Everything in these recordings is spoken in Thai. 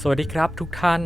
สวัสดีครับทุกท่าน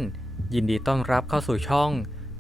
ยินดีต้อนรับเข้าสู่ช่อง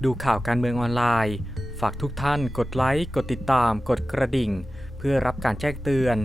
ดูข่าวการเมืองออนไลน์ ฝากทุกท่านกดไลค์ กดติดตาม กดกระดิ่ง เพื่อรับการแจ้งเตือน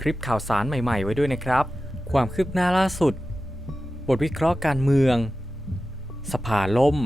คลิปข่าวสารใหม่ๆ ไว้ด้วยนะครับ ความคืบหน้าล่าสุด บทวิเคราะห์การเมือง สภาล่ม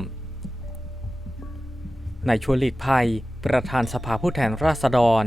นายชวนหลีกภัย ประธานสภาผู้แทนราษฎร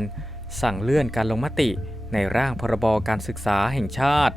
สั่งเลื่อนการลงมติในร่างพรบการศึกษาแห่งชาติ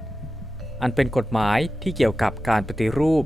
อันเป็นกฎหมายที่เกี่ยวกับการปฏิรูป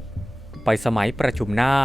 ไปสมัยประชุมหน้า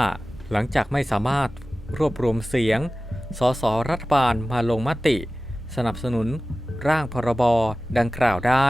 หลังจากไม่สามารถรวบรวมเสียง สสรัฐบาลมาลงมติ สนับสนุน ร่างพรบดังกล่าวได้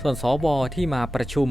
ส่วนสวที่มาประชุม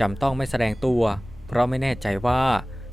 จำต้องไม่แสดงตัว เพราะไม่แน่ใจว่า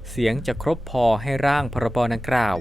เสียงจะครบพอให้ร่างพรบดังกล่าว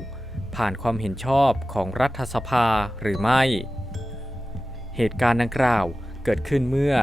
ผ่านความเห็นชอบของรัฐสภาหรือไม่ เหตุการณ์ดังกล่าวเกิดขึ้นเมื่อ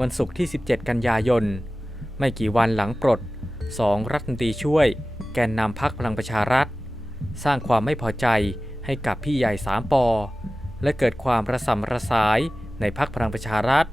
วันศุกร์ที่ 17 กันยายน ไม่กี่วันหลังปลดสองรัฐมนตรีช่วย แกนนำพักพลังประชารัฐ สร้างความไม่พอใจให้กับพี่ใหญ่สามปอ และเกิดความระสำระสายในพักพลังประชารัฐ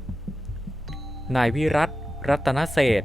นายวิรัตรัตนเศษ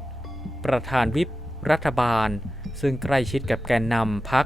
ประธานวิปรัฐบาล ซึ่งใกล้ชิดกับแกนนำพัก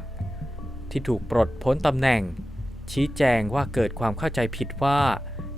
ที่ถูกปลดพ้นตำแหน่ง ชี้แจงว่าเกิดความเข้าใจผิดว่า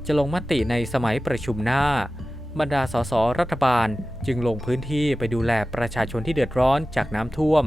จะลงมติในสมัยประชุมหน้า บรรดาสสรัฐบาลจึงลงพื้นที่ไปดูแลประชาชนที่เดือดร้อนจากน้ำท่วม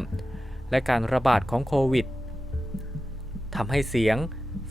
และการระบาดของโควิดทำให้เสียง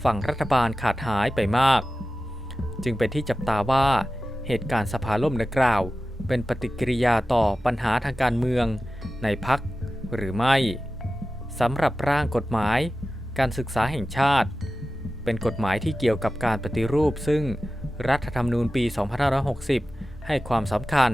ฝั่งรัฐบาลขาดหายไปมาก จึงเป็นที่จับตาว่าเหตุการณ์สภาล่มดังกล่าว เป็นปฏิกิริยาต่อปัญหาทางการเมืองในพักหรือไม่สำหรับร่างกฎหมาย การศึกษาแห่งชาติ เป็นกฎหมายที่เกี่ยวกับการปฏิรูป ซึ่งรัฐธรรมนูญปี 2560 ให้ความสำคัญ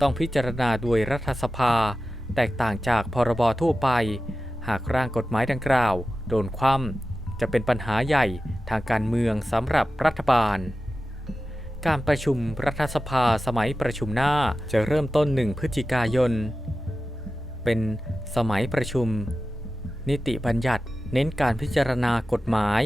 ต้องพิจารณาโดยรัฐสภา แตกต่างจากพรบทั่วไป หากร่างกฎหมายดังกล่าว โดนคว่ำจะเป็นปัญหาใหญ่ทางการเมืองสำหรับรัฐบาล การประชุมรัฐสภาสมัยประชุมหน้าจะเริ่มต้น1พฤศจิกายน เป็นสมัยประชุม นิติบัญญัติเน้นการพิจารณากฎหมาย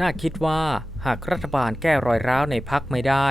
น่าคิดว่าหากรัฐบาลแก้รอยร้าวในพักไม่ได้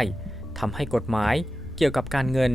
ทำให้กฎหมายเกี่ยวกับการเงิน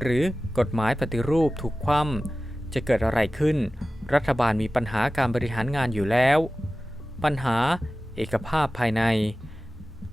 หรือกฎหมายปฏิรูปถูกคว่ำจะเกิดอะไรขึ้น รัฐบาลมีปัญหาการบริหารงานอยู่แล้ว ปัญหาเอกภาพภายใน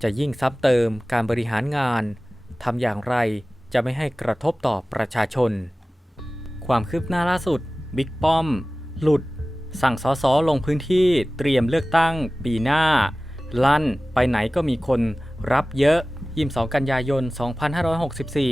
จะยิ่งซ้ำเติมการบริหารงานทำอย่างไรจะไม่ให้กระทบต่อประชาชน ความคืบหน้าล่าสุด บิ๊กป้อม หลุด สั่งสสลงพื้นที่เตรียมเลือกตั้งปีหน้า ลั่นไปไหนก็มีคนรับเยอะ 22 กันยายน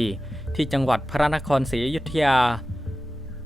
2564 ที่จังหวัดพระนครศรีอยุธยา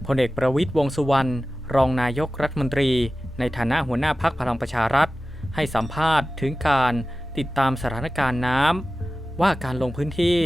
พลเอกประวิตยวงสุวรรณ รองนายกรัฐมนตรี ในฐานะหัวหน้าพักพลังประชารัฐ ให้สัมภาษณ์ถึงการติดตามสถานการณ์น้ำว่าการลงพื้นที่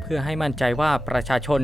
เพื่อให้มั่นใจว่าประชาชน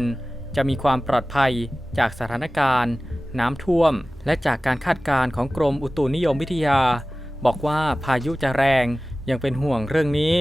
จะมีความปลอดภัยจากสถานการณ์ น้ำท่วม และจากการคาดการณ์ของกรมอุตุนิยมวิทยา บอกว่าพายุจะแรงยังเป็นห่วงเรื่องนี้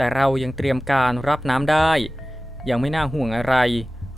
แต่เรายังเตรียมการรับน้ำได้ ยังไม่น่าห่วงอะไร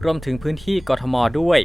รวมถึงพื้นที่กทมด้วย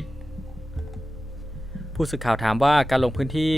ผู้สื่อข่าวถามว่าการลงพื้นที่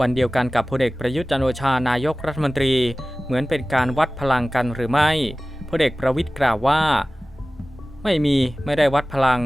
วันเดียวกันกับพลเอกประยุทธ์จันโอชานายกรัฐมนตรี เหมือนเป็นการวัดพลังกันหรือไม่พลเอกประวิทย์กล่าวว่า ไม่มีไม่ได้วัดพลัง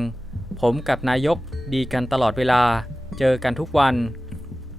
ผมกับนายกดีกันตลอดเวลา เจอกันทุกวัน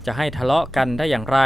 จะให้ทะเลาะกันได้อย่างไร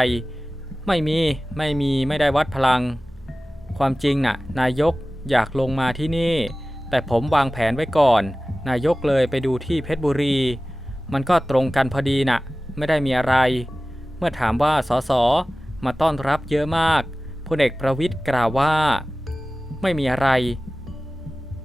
ไม่มีไม่มีไม่ได้วัดพลัง ความจริงน่ะนายกอยากลงมาที่นี่ แต่ผมวางแผนไว้ก่อน นายกเลยไปดูที่เพชรบุรี มันก็ตรงกันพอดีน่ะ ไม่ได้มีอะไร เมื่อถามว่าสสมาต้อนรับเยอะมากพลเอกประวิทย์กล่าวว่า ไม่มีอะไร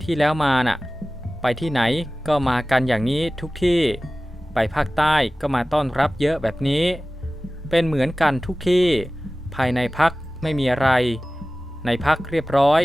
ที่แล้วมาน่ะ ไปที่ไหนก็มากันอย่างนี้ทุกที่ ไปภาคใต้ก็มาต้อนรับเยอะแบบนี้ เป็นเหมือนกันทุกที่ ภายในพักไม่มีอะไร ในพักเรียบร้อย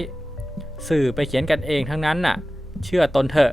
สื่อไปเขียนกันเองทั้งนั้นน่ะ เชื่อตนเถอะ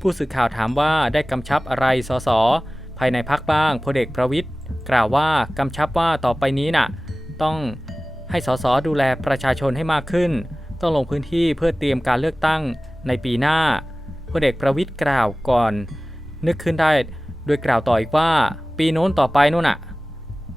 ผู้สื่อข่าวถามว่าได้กำชับอะไรสสภายในพักบ้างพลเอกประวิทย์กล่าวว่ากำชับว่าต่อไปนี้น่ะ ต้องให้สสดูแลประชาชนให้มากขึ้น ต้องลงพื้นที่เพื่อเตรียมการเลือกตั้งในปีหน้าพลเอกประวิทย์กล่าวก่อน นึกขึ้นได้โดยกล่าวต่ออีกว่า ปีโน้นต่อไปนู่นน่ะ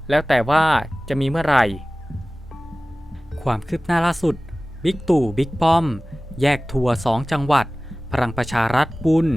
แล้วแต่ว่าจะมีเมื่อไหร่ ความคืบหน้าล่าสุด บิ๊กตู่บิ๊กป้อม แยกทัวร์สองจังหวัด พลังประชารัฐบุญ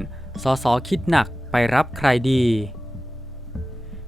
สสคิดหนักไปรับใครดี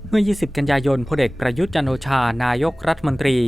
เมื่อ 20 กันยายนพลเอกประยุทธ์จันโอชานายกรัฐมนตรี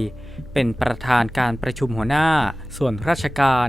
เป็นประธานการประชุมหัวหน้า ส่วนราชการ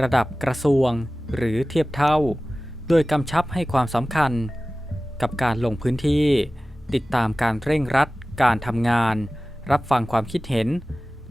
ระดับกระทรวง หรือเทียบเท่า โดยกำชับให้ความสำคัญ กับการลงพื้นที่ ติดตามการเร่งรัดการทำงาน รับฟังความคิดเห็น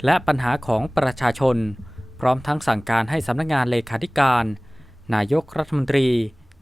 และปัญหาของประชาชน พร้อมทั้งสั่งการให้สำนักงานเลขาธิการ นายกรัฐมนตรี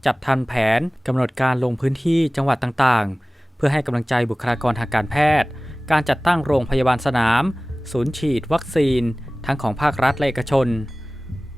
จัดทันแผนกำหนดการลงพื้นที่จังหวัดต่างๆ เพื่อให้กำลังใจบุคลากรทางการแพทย์ การจัดตั้งโรงพยาบาลสนาม ศูนย์ฉีดวัคซีน ทั้งของภาครัฐและเอกชน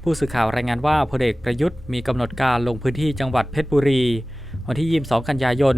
ผู้สื่อข่าวรายงานว่าพลเอกประยุทธ์มีกำหนดการลงพื้นที่จังหวัดเพชรบุรี วันที่ 22 กันยายน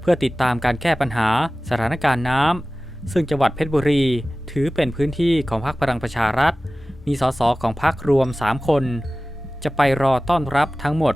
เพื่อติดตามการแก้ปัญหาสถานการณ์น้ำ ซึ่งจังหวัดเพชรบุรี ถือเป็นพื้นที่ของพรรคพลังประชารัฐ มีสสของพรรครวม 3 คน จะไปรอต้อนรับทั้งหมด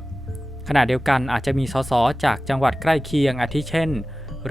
ขณะเดียวกันอาจจะมีสสจากจังหวัดใกล้เคียงอาทิเช่น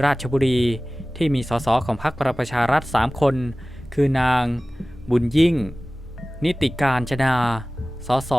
ราชบุรี ที่มีสสของพรรคพลังประชารัฐ 3 คน คือนาง บุญยิ่ง นิติการจนา สส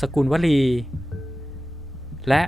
สกุลวลี และ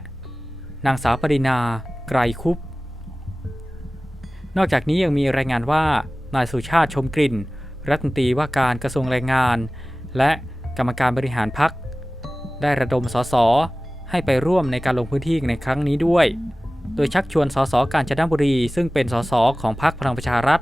นางสาวปรินา ไกรคุป นอกจากนี้ยังมีรายงานว่านายสุชาติชมกลิ่น รัฐมนตรีว่าการกระทรวงแรงงาน และกรรมการบริหารพัก ได้ระดมสสให้ไปร่วมในการลงพื้นที่ในครั้งนี้ด้วย โดยชักชวนสสกาญจนบุรี ซึ่งเป็นสสของพรรคพลังประชารัฐ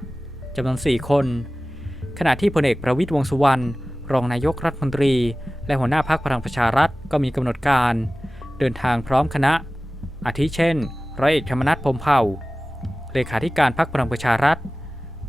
จำนวน 4 คน ขณะที่พลเอกประวิตยวงษ์สุวรรณรองนายกรัฐมนตรี และหัวหน้าพรรคพลังประชารัฐก็มีกำหนดการ เดินทางพร้อมคณะ อาทิเช่น ร้อยเอกธรรมนัฐพรมเผ่า เลขาธิการพรรคพลังประชารัฐ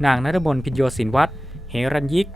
นางนฤมลพิญโยสินวัตรเหรัญยิก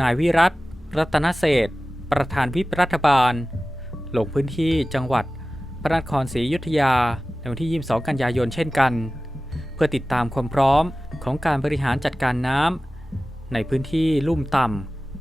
นายวิรัตรัตนเศษประธานวิปรัฐบาล ลงพื้นที่จังหวัดพระนครศรีอยุธยาในวันที่ 22 กันยายนเช่นกัน เพื่อติดตามความพร้อมของการบริหารจัดการน้ำในพื้นที่ลุ่มต่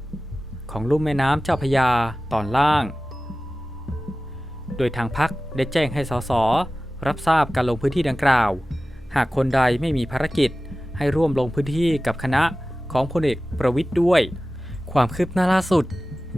ำของลุ่มแม่น้ำเจ้าพยาตอนล่าง โดยทางพักได้แจ้งให้สสรับทราบการลงพื้นที่ดังกล่าว หากคนใดไม่มีภารกิจ ให้ร่วมลงพื้นที่กับคณะของพลเอกประวิทย์ด้วย ความคืบหน้าล่าสุด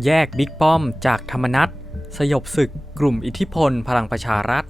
แยกบิ๊กป้อมจากธรรมนัตสยบศึกกลุ่มอิทธิพลพลังประชารัฐ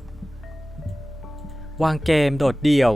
วางเกมโดดเดี่ยว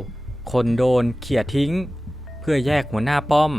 คนโดนเขี่ยทิ้ง เพื่อแยกหัวหน้าป้อม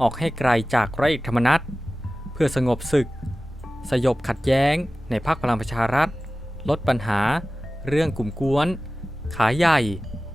ออกให้ไกลจากไร้อยเอกธรรมนัตเพื่อสงบศึก สยบขัดแย้งในพรรคพลังประชารัฐ ลดปัญหา เรื่องกลุ่มกวน ขายใหญ่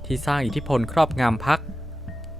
ที่สร้างอิทธิพลครอบงำพัก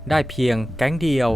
ได้เพียงแก๊งเดียว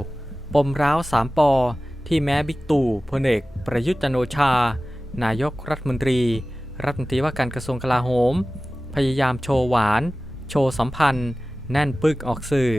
ปมร้าวสามปอที่แม้บิ๊กตู่พลเอกประยุทธ์จันโอชา นายกรัฐมนตรี รัฐมนตรีว่าการกระทรวงกลาโหม พยายามโชว์หวาน โชว์สัมพันธ์ แน่นปึกออกสื่อ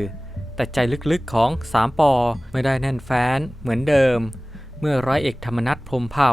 แต่ใจลึกๆของสามปอไม่ได้แน่นแฟ้นเหมือนเดิม เมื่อร้อยเอกธรรมนัฐพรมเผ่า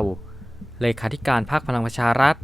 เลขาธิการพรรคพลังประชารัฐ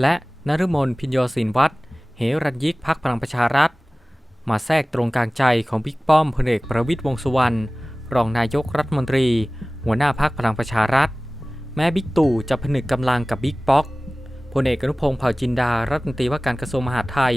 และนฤมลพิญโยศินวัตรเหรัญยิกพรรคพลังประชารัฐ มาแทรกตรงกลางใจของบิ๊กป้อมพลเอกประวิตยวงสุวรรณรองนายกรัฐมนตรี หัวหน้าพรรคพลังประชารัฐ แม้บิ๊กตู่จะผนึกกำลังกับบิ๊กป๊อกพลเอกอนุพงศ์เผ่าจินดารัฐมนตรีว่าการกระทรวงมหาดไทย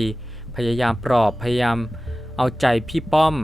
พยายามปลอบพยายาม เอาใจพี่ป้อม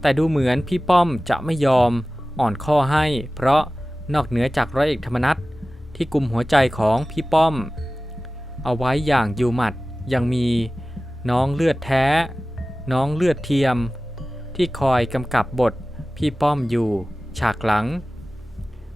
แต่ดูเหมือนพี่ป้อมจะไม่ยอมอ่อนข้อให้ เพราะนอกเหนือจากร้อยเอกธรรมนัฐที่กลุ่มหัวใจของพี่ป้อม เอาไว้อย่างยู่หมัดยังมีน้องเลือดแท้ น้องเลือดเทียม ที่คอยกำกับบทพี่ป้อมอยู่ ฉากหลัง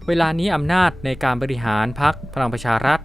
เวลานี้อำนาจในการบริหารพักพลังประชารัฐ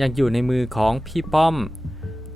ยังอยู่ในมือของพี่ป้อม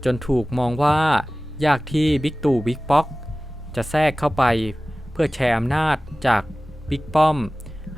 จนถูกมองว่ายากที่บิ๊กตู่บิ๊กป๊อก จะแทรกเข้าไปเพื่อแชร์อำนาจจากบิ๊กป้อม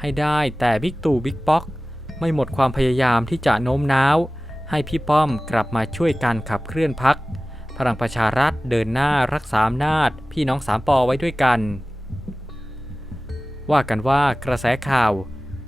ให้ได้แต่บิ๊กตู่บิ๊กป๊อก ไม่หมดความพยายามที่จะโน้มน้าว ให้พี่ป้อมกลับมาช่วยกันขับเคลื่อนพัก พลังประชารัฐเดินหน้ารักษาอำนาจ พี่น้องสามปอไว้ด้วยกัน ว่ากันว่ากระแสข่าว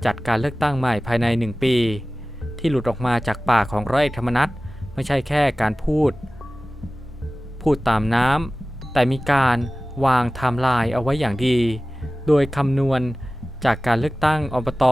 จัดการเลือกตั้งใหม่ภายใน 1 ปี ที่หลุดออกมาจากปากของร้อยเอกธรรมนัฐไม่ใช่แค่การพูด พูดตามน้ำแต่มีการวางไทม์ไลน์เอาไว้อย่างดี โดยคำนวณจากการเลือกตั้งอบต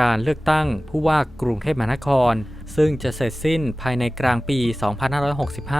การเลือกตั้งผู้ว่ากรุงเทพมหานคร ซึ่งจะเสร็จสิ้นภายในกลางปี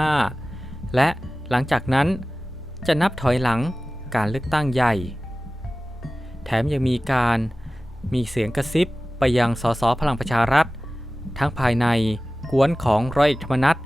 2565 และหลังจากนั้นจะนับถอยหลังการเลือกตั้งใหญ่ แถมยังมีการมีเสียงกระซิบไปยังสสพลังประชารัฐ ทั้งภายในกวนของร้อยเอกธรรมนัฐ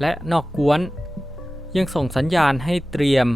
และนอกกวน ยังส่งสัญญาณให้เตรียม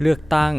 เลือกตั้ง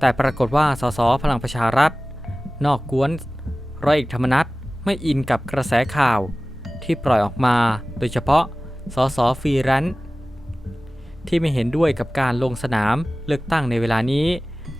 แต่ปรากฏว่าสสพลังประชารัฐ นอกกวนร้อยเอกธรรมนัฐไม่อินกับกระแสข่าว ที่ปล่อยออกมา โดยเฉพาะสสฟรีแลนซ์ที่ไม่เห็นด้วยกับการลงสนามเลือกตั้งในเวลานี้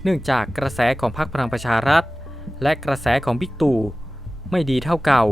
เนื่องจากกระแสของพรรคพลังประชารัฐ และกระแสของบิ๊กตู่ไม่ดีเท่าเก่า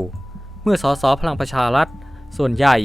เมื่อสสพลังประชารัฐ ส่วนใหญ่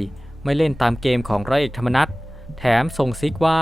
ไม่เล่นตามเกมของร้อยเอกธรรมนัฐแถมส่งซิกว่า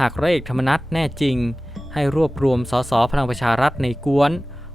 หากร้อยเอกธรรมนัฐแน่จริง ให้รวบรวมสสพลังประชารัฐในกวน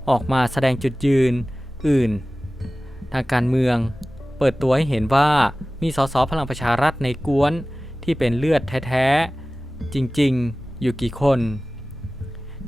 ออกมาแสดงจุดยืน อื่น ทางการเมือง เปิดตัวให้เห็นว่ามีสสพลังประชารัฐในกวนที่เป็นเลือดแท้ๆ จริงๆ อยู่กี่คน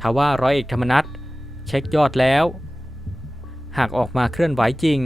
ทว่าร้อยเอกธรรมนัฐเช็คยอดแล้ว หากออกมาเคลื่อนไหวจริง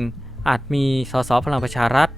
อาจมีสสพลังประชารัฐ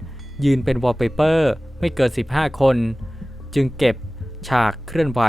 ยืนเป็นวอลเปเปอร์ไม่เกิน 15 คน จึงเก็บฉากเคลื่อนไหว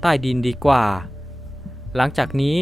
ใต้ดินดีกว่า หลังจากนี้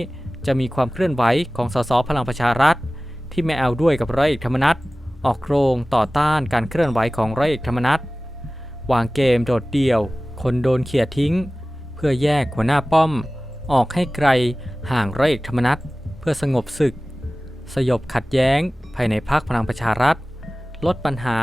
จะมีความเคลื่อนไหวของสสพลังประชารัฐ ที่ไม่เอาด้วยกับร้อยเอกธรรมนัฐ ออกโรงต่อต้านการเคลื่อนไหวของร้อยเอกธรรมนัฐวางเกมโดดเดี่ยว คนโดนเขี่ยทิ้ง เพื่อแยกหัวหน้าป้อม ออกให้ไกลห่างร้อยเอกธรรมนัฐเพื่อสงบศึก สยบขัดแย้งภายในพรรคพลังประชารัฐ ลดปัญหา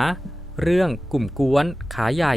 เรื่องกลุ่มกวนขาใหญ่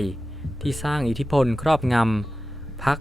ที่สร้างอิทธิพลครอบงำพัก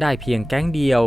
ได้เพียงแก๊งเดียว